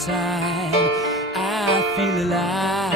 good time. I feel alive.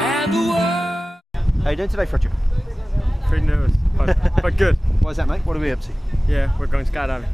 And the world. How you doing today, Frederik? Pretty nervous, but, but good. Why is that, mate? What are we up to? Yeah, we're going skydiving.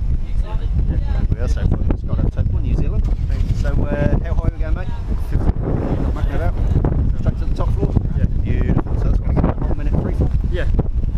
We are so far. Scott out Table, New Zealand. So, uh, how high are we going, mate? Not mucking about. Straight to the top floor. Yeah. Beautiful. So that's going to give a whole minute free fall. Yeah,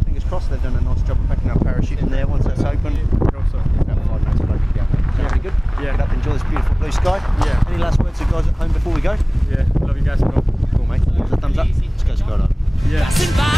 Fingers crossed they've done a nice job of packing our parachute in there once that's open. I hope so. About five minutes away from go. Sounds good. Yeah. Get up, enjoy this beautiful blue sky. Yeah. Any last words to guys at home before we go? Yeah, love you guys. Go. Cool, mate. Give us a thumbs up. Let's go skydiving. Yeah.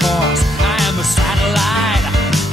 Course. I am a satellite.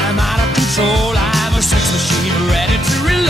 I'm out of control. I'm a sex machine ready to reload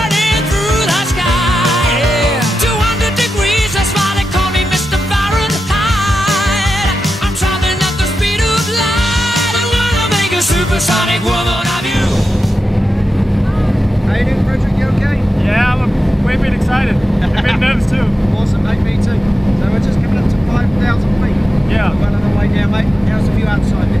Way bit excited. A bit nervous too. Awesome, mate. Me too. So we're just coming up to 5,000 feet. Yeah. Well on the way down, mate. How's the view outside it?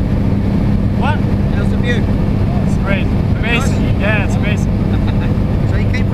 What? How's the view? Oh, it's great. Amazing. Yeah, it's amazing. So you came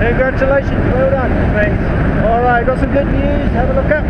Congratulations. Well done. Thanks. All right, got some good news. Have a look up.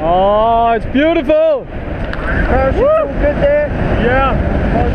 Oh, it's beautiful. Parachute's all good there. Yeah,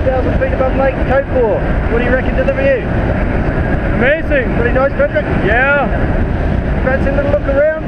5,000 feet above Lake Taupo. What do you reckon to the view? amazing. Pretty nice, Patrick. Yeah. Fancy a little look around?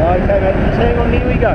Okay, mate. Just hang on. Here we go.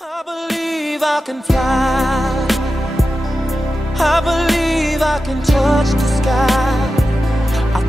I believe I can fly. I believe I can touch the sky. I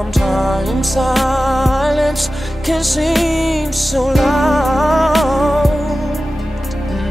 Sometimes silence can seem so loud.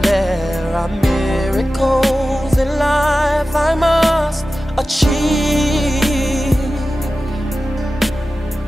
There are miracles in life I must achieve.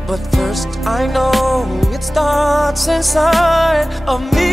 But first, I know it starts inside of me.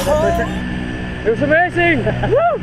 It was amazing.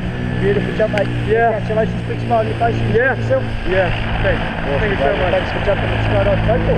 Woo! Beautiful jump, mate. Yeah. Congratulations. Big smile on your face. You Yeah. yourself. Yeah, thanks. Thank you so much. Thanks for jumping at Skydive Taupo.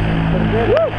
Woo!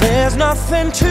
There's nothing to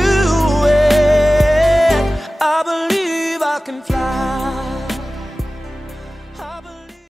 it. I believe I can fly.